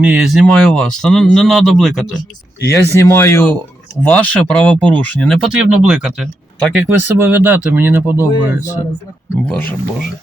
Ні, я знімаю вас. Та не, не треба бликати. Я знімаю ваше правопорушення. Не потрібно бликати. Так як ви себе ведете, мені не подобається. Боже, боже.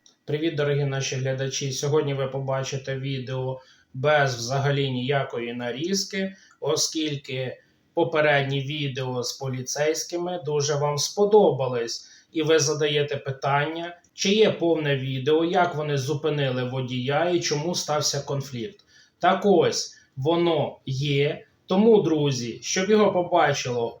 Привіт, дорогі наші глядачі. Сьогодні ви побачите відео без взагалі ніякої нарізки, оскільки попередні відео з поліцейськими дуже вам сподобались, і ви задаєте питання, чи є повне відео, як вони зупинили водія і чому стався конфлікт. Так ось воно є. Тому, друзі, щоб його побачило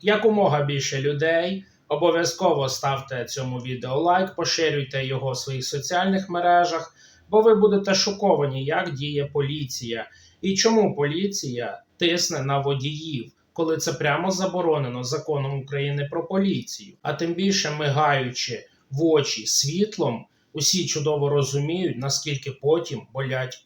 якомога більше людей. Обов'язково ставте цьому відео лайк, поширюйте його в своїх соціальних мережах, бо ви будете шоковані, як діє поліція і чому поліція тисне на водіїв, коли це прямо заборонено законом України про поліцію. А тим більше мигаючи в очі світлом, усі чудово розуміють, наскільки потім болять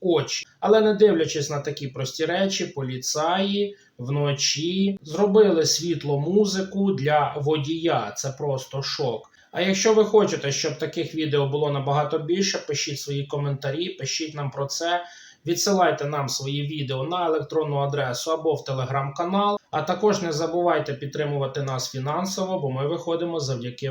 очі. Але не дивлячись на такі прості речі, поліцаї вночі зробили світло музику для водія. Це просто шок. А якщо ви хочете, щоб таких відео було набагато більше, пишіть свої коментарі, пишіть нам про це. Відсилайте нам свої відео на електронну адресу або в телеграм-канал. А також не забувайте підтримувати нас фінансово, бо ми виходимо завдяки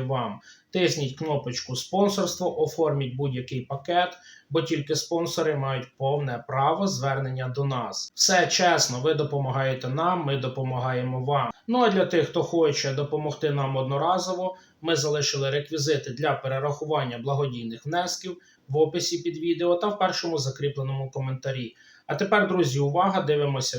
вам. Тисніть кнопочку спонсорство, оформіть будь-який пакет, бо тільки спонсори мають повне право звернення до нас. Все чесно, ви допомагаєте нам, ми допомагаємо вам. Ну а для тих, хто хоче допомогти нам одноразово, ми залишили реквізити для перерахування благодійних внесків в описі під відео та в першому закріпленому коментарі. А тепер, друзі, увага! Дивимося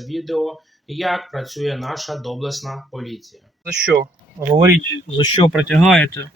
відео, як працює наша доблесна поліція. За що? Говоріть, за що притягаєте?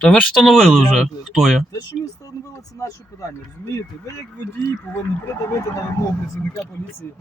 Та ви ж встановили вже, хто я. Те, що ми встановили, це наші питання, розумієте? Ви як водій повинні придавити на вимогу працівника поліції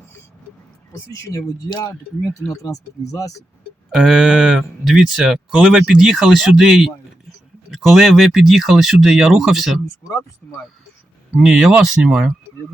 посвідчення водія, документи на транспортний засіб. Е, дивіться, коли ви під'їхали сюди, коли ви під'їхали сюди, я рухався. Ви міську раду знімаєте? Ні, я вас знімаю.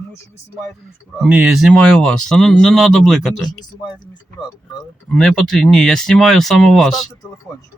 Я що ви знімаєте міську раду. Ні, я знімаю вас. Та не, не треба бликати. що ви знімаєте міську раду, правда? Не потрібно. Ні, я знімаю саме вас. Поставте телефончик.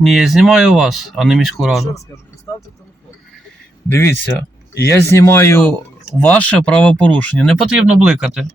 Ні, я знімаю вас, а не міську Ще раду. раз кажу, поставте телефон. Дивіться, я знімаю ваше правопорушення. Не потрібно бликати.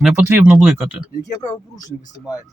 Не потрібно бликати. Яке правопорушення ви знімаєте?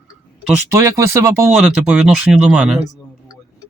Тож то, як ви себе поводите по відношенню до мене. Як з вами поводять?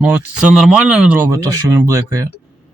Ну це нормально він робить, то що він бликає.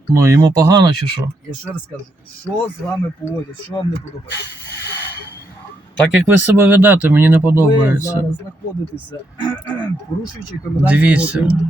Ну йому погано чи що? Я ще раз кажу, що з вами поводять, що вам не подобається? Так як ви себе ведете, мені не Ви подобається. зараз знаходитеся, порушуючи комендантську Дивіться. годину.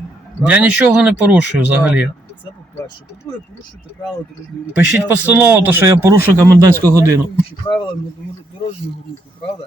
Я нічого не порушую взагалі. Це по-перше. По-друге, порушуєте правила дорожнього руху. Пишіть постанову, то що я порушую комендантську годину. правилами дорожнього руху, правда?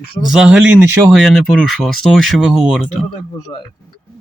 І що ви, Взагалі нічого я не порушував з того, що ви це говорите. ви так вважаєте?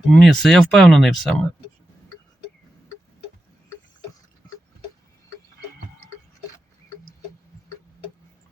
Ні, це я впевнений в цьому.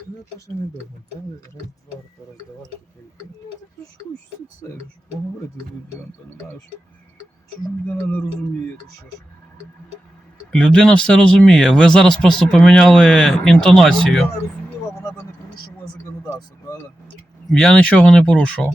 Ну, це ще недовго. Це раз, два, роздавати. Ну, так ну, ж хочеться це, ж поговорити з людьми, розумієш? маєш? Чому людина не розуміє, то що ж? Людина все розуміє. Ви зараз просто поміняли інтонацію. Вона розуміла, вона би не порушувала законодавство, правда? Я нічого не порушував.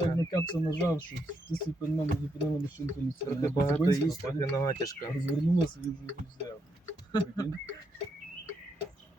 Він так на капці нажав, що ти свій під мене зупинила машину поліції. Трохи Вона багато трохи нога тяжка. Розвернулася і вже взяв.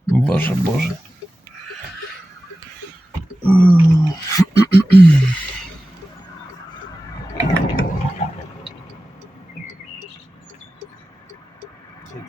Боже, боже.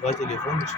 Два телефони чи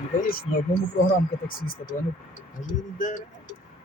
Ну, бачиш, на одному програмка таксиста, поняв? Може він де?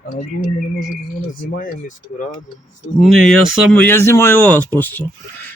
А на другому не можу дозвонитися. Знімає міську раду. Ні, я сам я знімаю вас просто.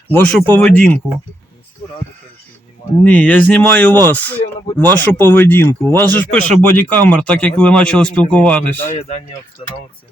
Вашу поведінку. Міську раду, звісно, знімає. Ні, я знімаю вас. Вашу поведінку. У вас же ж пише бодікамер, так як ви почали спілкуватись. Дані обстановці.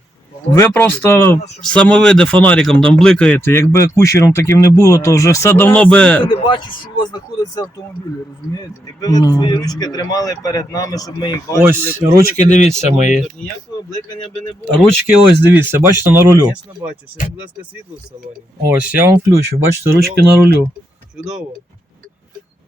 Ви просто самовиде фонариком там бликаєте. Якби кучером таким не було, то вже все давно Я би. не бачу, що у вас знаходиться автомобіль, розумієте? Якби ви Ну. свої ручки тримали перед нами, щоб ми їх бачили. Ось, ручки, дивіться мої. Ніякого бликання би не було. Ручки ось дивіться, бачите на рулю. Звісно, бачу. Ще, будь ласка, світло в салоні. Ось, я вам включу, бачите, ручки на рулю. Чудово.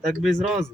Так би і зразу.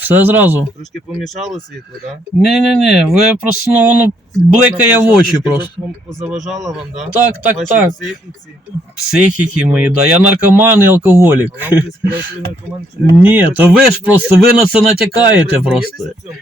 Все зразу. Трошки помішало світло, так? Ні, ні, ні, ви просто ну, воно бликає в очі просто. Позаважала вам, так? Так, так, Ваші так. психіці. Психіки мої, да. Я наркоман і алкоголік. А вам хтось сказав, що ви наркоман? чи не? Ні, то ви ж просто ви на це натякаєте просто. в цьому?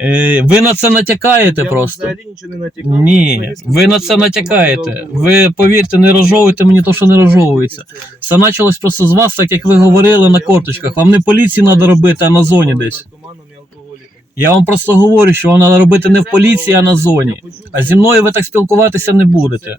Е, Ви на це натякаєте Я просто. взагалі нічого не натякав. Ні, ви на це натякаєте. Ви повірте, не розжовуйте мені то, що не розжовується. Все почалось просто з вас, так як ви говорили на корточках. Вам не поліції треба робити, а на зоні десь. Наркоманом і алкоголіком. Я вам просто говорю, що вам треба робити не в поліції, а на зоні. А зі мною ви так спілкуватися не будете.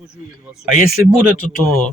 А якщо будете, то-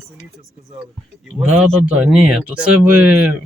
Да, да, да, ні, то це ви-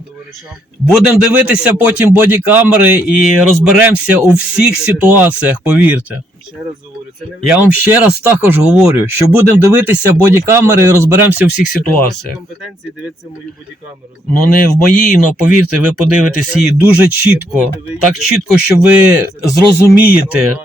Будемо дивитися потім бодікамери і розберемося у всіх ситуаціях, повірте. Ще раз говорю, це не Я вам ще раз також говорю, що будемо дивитися бодікамери і розберемося у всіх ситуаціях. компетенції дивитися мою бодікамеру. Ну не в моїй, але повірте, ви подивитесь її дуже чітко. Так чітко, що ви зрозумієте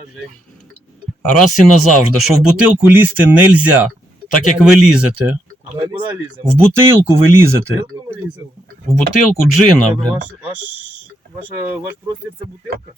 раз і назавжди, що в бутилку лізти нельзя, так як ви лізете. А ми куди ліземо? В бутилку ви лізете. Ми ліземо? В бутилку джина, блін. Ваш, ваш, ваша, ваш простір це бутилка?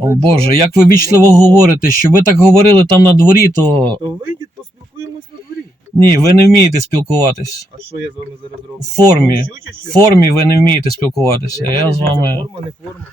О Боже, як ви вічливо говорите, що ви так говорили там на дворі, то То вийдіть, поспілкуємось на дворі. ні, ви не вмієте спілкуватись. А що я з вами зараз роблю? В формі. Кричу чи що? В формі ви не вмієте спілкуватися. Я з вами. Форма, не форма.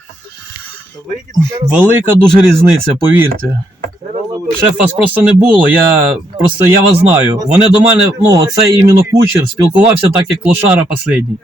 То вийдіть ще раз. Велика дуже різниця, повірте. Ще раз говорю. Шеф вас просто не було. Я просто я вас знаю. Вони до мене, ну це іменно кучер, спілкувався так, як лошара последній.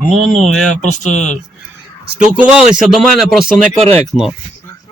Ну ну я просто спілкувалися до мене просто некоректно.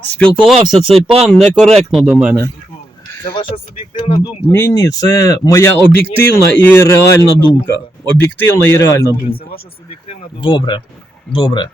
Спілкувався цей пан некоректно до мене. Це ваша суб'єктивна думка. Ні, ні, це моя об'єктивна і реальна думка. Об'єктивна і реальна думка. Це ваша суб'єктивна думка. Добре, добре.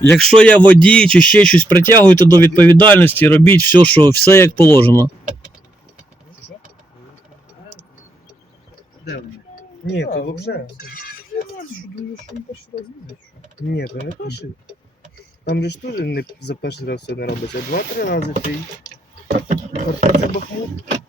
Якщо я водій чи ще щось притягуйте до відповідальності, робіть все, що все як положено. Де вони? Ні, що він перший раз їздить? Ні, то не перший. Там же ж теж не за перший раз все не робиться. Два-три рази ти. Це Бахмут.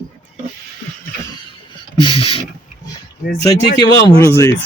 Не Це тільки вам грузить.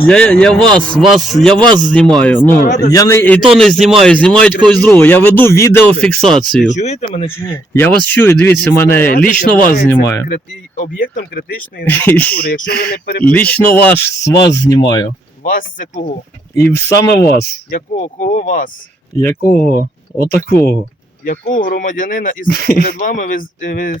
я Я, вас, вас, я вас знімаю. Ну я не і то не знімаю, знімають когось другого. Я веду відеофіксацію. Чуєте мене чи ні? Я вас чую, дивіться, мене лічно вас знімаю. Об'єктом критичної інфраструктури. Якщо ви не перепишете, Лічно ваш з вас знімаю. вас це кого? І саме вас. Якого? Кого вас? Якого? Отакого. Якого громадянина із перед вами ви, ви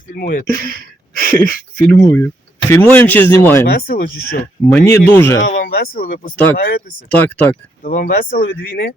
фільмуєте? Фільмую. Фільмуємо чи знімаємо? Весело чи що? Мені Ні, дуже. Вам весело, ви посміхаєтеся? Так, так. То вам весело від війни?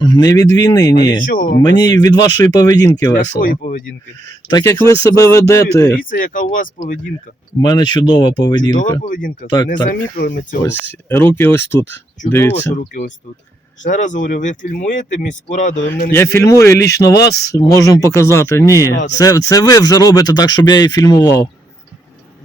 Не від війни, ні. від чого вам Мені від вашої поведінки Якої весело. поведінки? Так як ви себе ведете, Дивіться, яка у вас поведінка. в мене чудова поведінка. Чудова поведінка. Так, не так. замітили ми цього. Ось руки ось тут. Чудово, Дивіться. що руки ось тут. Ще раз говорю, ви фільмуєте міську раду, ви мене не Я фільмуєте? фільмую лічно вас, можемо показати. Ні, це, це ви вже робите так, щоб я її фільмував.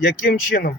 Яким чином?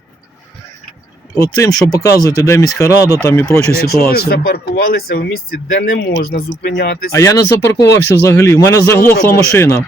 Оцим, що показуєте, де міська рада там і прочі Якщо ви запаркувалися в місці, де не можна зупинятися. А я не запаркувався взагалі. У мене заглохла машина.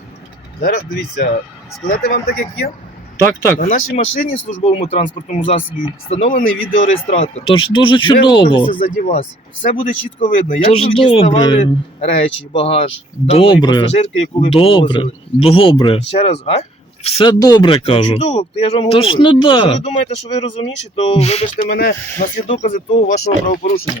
Зараз дивіться, сказати вам так, як є. Так, так. На нашій машині службовому транспортному засобі встановлений відеореєстратор. Тож дуже чудово. заді вас. Все буде чітко видно. Як Тож ви діставали речі, багаж, Добре. даної пасажирки, яку ви Добре. привозили. Добре. Ще раз, а? Все добре кажу. То я ж вам Тож говорю. ну Якщо ви да. думаєте, що ви розумніші, то вибачте мене, у нас є докази того вашого правопорушення.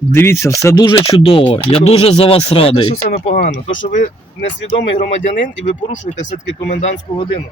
Дивіться, все дуже чудово. Я Чудово. дуже за вас Знаєте, радий. що саме погано? То, що ви несвідомий громадянин і ви порушуєте все-таки комендантську годину.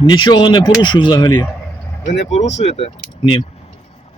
Нічого не порушую взагалі. Ви не порушуєте? Ні.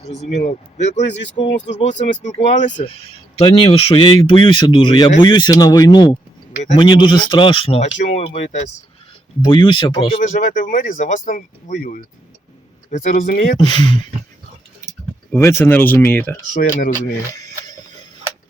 Зрозуміло. Ви колись з військовими службовцями спілкувалися? Та ні, ви що, я їх боюся дуже. Я боюся на війну. Ви Мені дуже страшно. А чому ви боїтесь? Боюся Поки просто. ви живете в мирі, за вас там воюють. Ви це розумієте? Ви це не розумієте. Що я не розумію?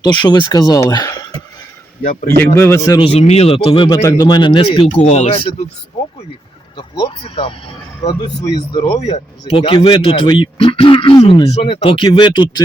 То, що ви сказали. Я Якби ви це розуміли, то ви б так до мене не Ви спілкувалися. живете тут в спокої, то хлопці там кладуть своє здоров'я, життя. Поки ви тут нерви. ви... Що не так? поки ви тут е,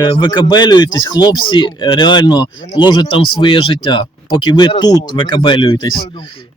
Ваша- ваша викабелюєтесь, хлопці реально Ви не ложать там своє життя. Поки ви думкою? тут Зараз викабелюєтесь.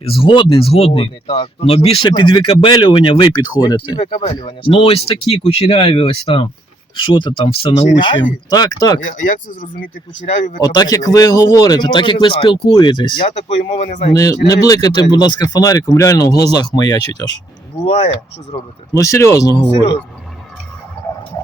Згодний, згодний. Згодний, Но більше під викабелювання ви підходите. викабелювання? Ну ось такі кучеряві, ось там. Що ти там все научив? Так, так. Як це зрозуміти кучеряві? Ви Отак, як ви говорите, так як ви спілкуєтесь. Я такої мови не знаю. Не, не бликайте, будь ласка, фонариком, реально в глазах маячить аж. Буває, що зробите? Ну серйозно говорю. Серйозно.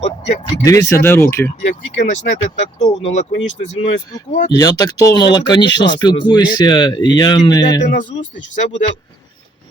От як тільки Дивіться, почнете- де руки. Як тільки почнете тактовно, лаконічно зі мною спілкуватися, Я тактовно, Це буде лаконічно прекрасно, спілкуюся, я підете не на зустріч, все буде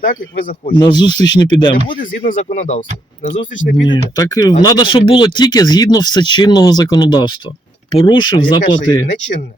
так, як ви захочете. на зустріч не Не підемо. буде згідно законодавства. На зустріч не Ні. підете. Так треба, щоб було тільки згідно все чинного законодавства. Порушив, яке ж є? заплати. Нечинне.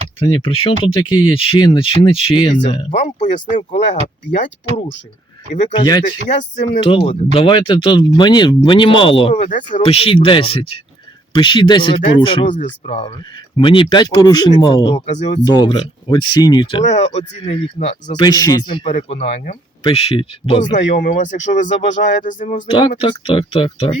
Та ні, при чому тут таке є? Чинне чи не Дивіться, чинне? Вам пояснив колега 5 порушень. І ви кажете, П'ять? я з цим не То згоден. давайте, то мені, мені мало. розгляд Пишіть справи. 10. Пишіть 10 Проведеться порушень. розгляд справи. Мені 5 порушень мало. Докази, оцінюйте. Добре, оцінюйте. Колега оцінить їх на, за своїм Пишіть. власним переконанням. Пишіть. Добре. Познайомив вас, якщо ви забажаєте з ним Так, ознайомитись. так, так, так, так. І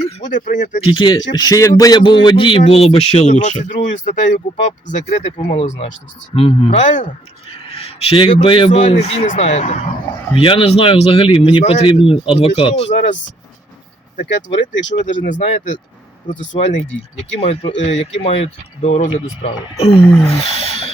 буде прийнято Тільки. Чи ще якби я був водій, було б ще лучше. 22 статтею КУПАП закрити по малозначності. Угу. Правильно? Ще Ви якби я був. дій не знаєте. Я не знаю взагалі, мені Знаєте, потрібен От Для адвокат. чого зараз таке творити, якщо ви навіть не знаєте процесуальних дій, які мають, про- е, які мають до розгляду справи?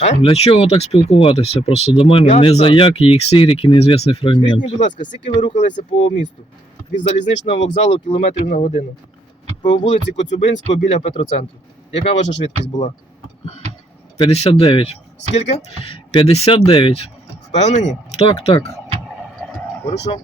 А? Для чого так спілкуватися? Просто до мене Я не так. за як іксирік і неізвісний Скажіть фрагмент. мені, будь ласка, скільки ви рухалися по місту? Від залізничного вокзалу кілометрів на годину. По вулиці Коцюбинського біля Петроцентру. Яка ваша швидкість була? 59. Скільки? 59. Впевнені? Так, так. Хорошо.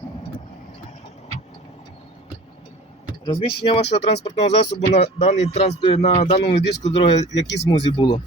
Розміщення вашого транспортного засобу на, даний транс... на даному диску дороги в якій смузі було?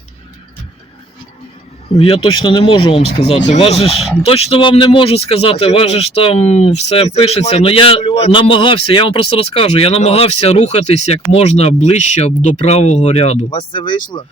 Я точно не можу вам сказати. Ж точно вам не можу сказати. Ж там все пишеться. Ну я намагався, я вам просто розкажу. Я намагався рухатись як можна ближче до правого ряду. У вас це вийшло?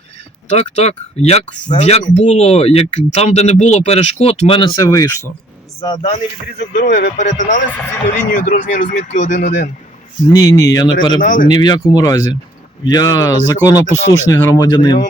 Так, так. Як, як було, як там, де не було перешкод, в мене це вийшло. За даний відрізок дороги ви перетинали суцільну лінію дорожньої розмітки 1-1? Ні, ні, я не пере... Ні в якому разі. Я законопослушний громадянин.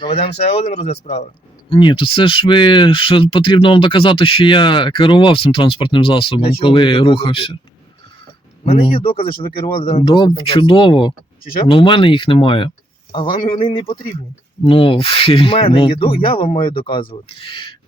Проведемо ще один розгляд справи. Ні, то це ж ви що потрібно вам доказати, що я керував цим транспортним засобом, Для чого коли рухався. У мене Ну. є докази, що ви керували даним Доб, транспортним засобом. чудово. Чи що? Ну в мене їх немає. А вам вони не потрібні. Ну, У мене ну, є до... я вам маю доказувати.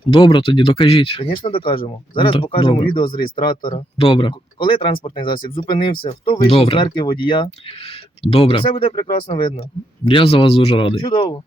Добре, тоді докажіть. Звісно, докажемо. Зараз Ну, покажемо добре. відео з реєстратора. Добре, Коли транспортний засіб зупинився, хто вийшов з Добре. водія. добре. Все буде прекрасно видно. Я за вас дуже радий. Чудово.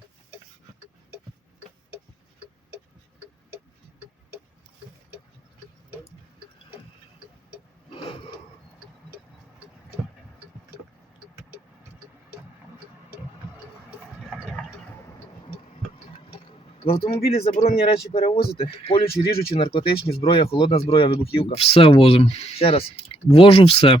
В автомобілі заборонені речі перевозити, колючі, ріжучі, наркотичні, зброя, холодна зброя, вибухівка. Все возим. Ще раз, Вожу все.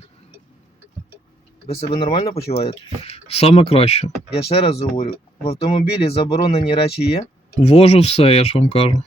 ви себе нормально почуваєте? Саме краще. Я ще раз говорю: в автомобілі заборонені речі є. Вожу все, я ж вам кажу.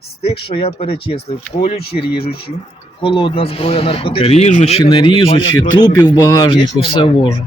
З тих, що я перечислив, колючі, ріжучі, холодна зброя, наркотичні. Ріжучи, не ріжучи, трупів в багажнику, все вожу.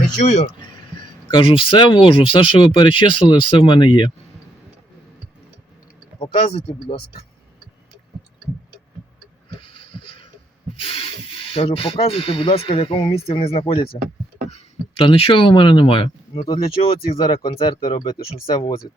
Не чую. Кажу, все вожу, все, що ви перечислили, все в мене є. Показуйте, будь ласка. Кажу, показуйте, будь ласка, в якому місці вони знаходяться. Та нічого в мене немає. Ну то для чого ці зараз концерти робити, що все возить?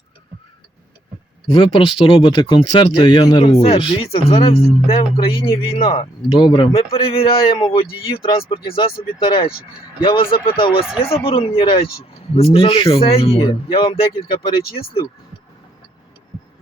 Ви просто робите концерти, я Який нервуюсь. концерт? Дивіться, зараз йде в Україні війна. Добре. Ми перевіряємо водіїв, транспортні засоби та речі. Я вас запитав, у вас є заборонені речі? Ви сказали, Нічого все є. Я вам декілька перечислив.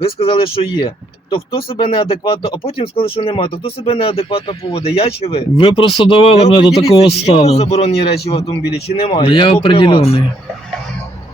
Ви сказали, що є. То хто себе неадекватно, а потім сказали, що немає. То хто себе неадекватно поводить? Я чи ви? Ви просто довели мене до такого Є стану. заборонені речі в автомобілі чи немає? Я Або определений.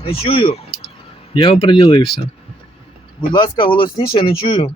Не чую. Я определився. Будь ласка, голосніше, не чую. Ну,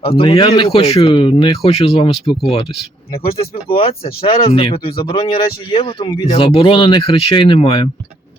Автомобілі я не рухаються. хочу, не хочу з вами спілкуватись. Не хочете спілкуватися? Ще раз Ні. запитую, заборонені речі є в автомобілі? або Заборонених речей немає.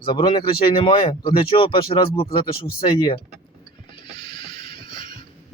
Заборонених речей немає? То для чого перший раз було казати, що все є?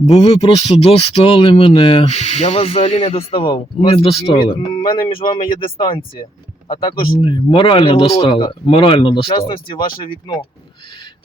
Бо ви просто достали мене. Я вас взагалі не доставав. Не вас, достали. У мене між вами є дистанція, а також, Ні, Морально перегородка. достали. Морально в достали. частності, ваше вікно.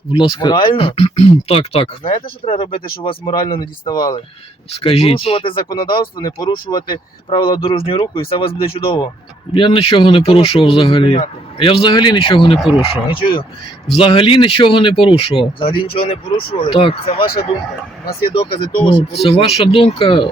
Будь ласка, Морально? так, так, Знаєте, що треба робити, щоб вас морально не діставали? скажіть. Порушувати законодавство, не порушувати правила дорожнього руху, і все у вас буде чудово. Я нічого не порушував взагалі. Я взагалі нічого не порушував. Не чую. Взагалі нічого не порушував. Взагалі нічого не порушували. Так. Це ваша думка. У нас є докази того, Ну, що це ваша думка,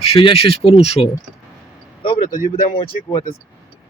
що я щось порушував. Добре, тоді будемо очікувати з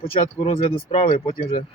початку розгляду справи, потім вже.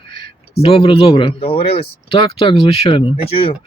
Добре, добре. Договорились? Так, так, звичайно. Не чую.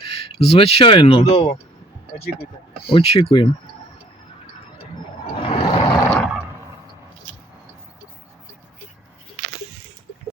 Звичайно. Чудово. Очікуйте. Очікуємо.